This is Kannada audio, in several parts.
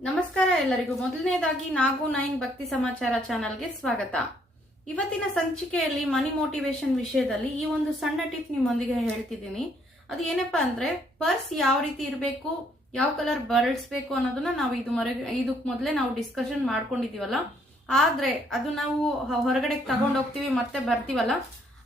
ನಮಸ್ಕಾರ ಎಲ್ಲರಿಗೂ. ಮೊದಲನೇದಾಗಿ ನಾಗು ನೈನ್ ಭಕ್ತಿ ಸಮಾಚಾರ ಚಾನಲ್ಗೆ ಸ್ವಾಗತ. ಇವತ್ತಿನ ಸಂಚಿಕೆಯಲ್ಲಿ ಮನಿ ಮೋಟಿವೇಶನ್ ವಿಷಯದಲ್ಲಿ ಈ ಒಂದು ಸಣ್ಣ ಟಿಪ್ ನಿಮ್ಮೊಂದಿಗೆ ಹೇಳ್ತಿದ್ದೀನಿ. ಅದು ಏನಪ್ಪಾ ಅಂದ್ರೆ, ಪರ್ಸ್ ಯಾವ ರೀತಿ ಇರಬೇಕು, ಯಾವ ಕಲರ್ ಬರಳಿಸ್ಬೇಕು ಅನ್ನೋದನ್ನ ನಾವು ಇದು ಮರ ಇದಕ್ ಮೊದಲೇ ನಾವು ಡಿಸ್ಕಷನ್ ಮಾಡ್ಕೊಂಡಿದೀವಲ್ಲ ಆದ್ರೆ ಅದು ನಾವು ಹೊರಗಡೆ ತಗೊಂಡ್ ಹೋಗ್ತೀವಿ ಮತ್ತೆ ಬರ್ತೀವಲ್ಲ.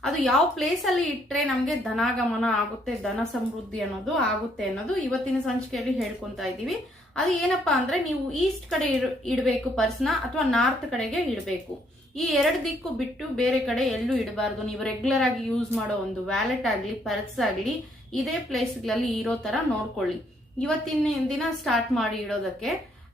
ಅದು ಯಾವ ಪ್ಲೇಸ್ ಅಲ್ಲಿ ಇಟ್ರೆ ನಮ್ಗೆ ಧನಾಗಮನ ಆಗುತ್ತೆ, ಧನ ಸಮೃದ್ಧಿ ಅನ್ನೋದು ಆಗುತ್ತೆ ಅನ್ನೋದು ಇವತ್ತಿನ ಸಂಚಿಕೆಯಲ್ಲಿ ಹೇಳ್ಕೊಂತ ಇದೀವಿ ಅದು ಏನಪ್ಪಾ ಅಂದ್ರೆ ನೀವು ಈಸ್ಟ್ ಕಡೆ ಇಡಬೇಕು ಪರ್ಸ್ನ ಅಥವಾ ನಾರ್ತ್ ಕಡೆಗೆ ಇಡಬೇಕು. ಈ ಎರಡು ದಿಕ್ಕು ಬಿಟ್ಟು ಬೇರೆ ಕಡೆ ಎಲ್ಲೂ ಇಡಬಾರ್ದು. ನೀವು ರೆಗ್ಯುಲರ್ ಆಗಿ ಯೂಸ್ ಮಾಡೋ ಒಂದು ವ್ಯಾಲೆಟ್ ಆಗಲಿ ಪರ್ಸ್ ಆಗಲಿ, ಇದೇ ಪ್ಲೇಸ್ಗಳಲ್ಲಿ ಇರೋ ತರ ನೋಡ್ಕೊಳ್ಳಿ. ಇವತ್ತಿನ ದಿನ ಸ್ಟಾರ್ಟ್ ಮಾಡಿ ಇಡೋದಕ್ಕೆ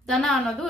ದನ ಅನ್ನೋದು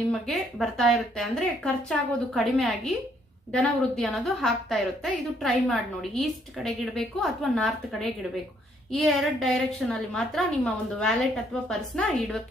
ನಿಮಗೆ ಬರ್ತಾ ಇರುತ್ತೆ ಅಂದ್ರೆ ಖರ್ಚಾಗೋದು ಕಡಿಮೆ ಆಗಿ ಧನ ವೃದ್ಧಿ ಅನ್ನೋದು ಹಾಕ್ತಾ ಇರುತ್ತೆ. ಇದು ಟ್ರೈ ಮಾಡಿ ನೋಡಿ. ಈಸ್ಟ್ ಕಡೆಗೆ ಇಡಬೇಕು ಅಥವಾ ನಾರ್ತ್ ಕಡೆಗೆ ಇಡಬೇಕು. ಈ ಎರಡು ಡೈರೆಕ್ಷನ್ ಅಲ್ಲಿ ಮಾತ್ರ ನಿಮ್ಮ ಒಂದು ವ್ಯಾಲೆಟ್ ಅಥವಾ ಪರ್ಸ್ನ ಇಡೋಕೆ